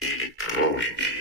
Электроуйди.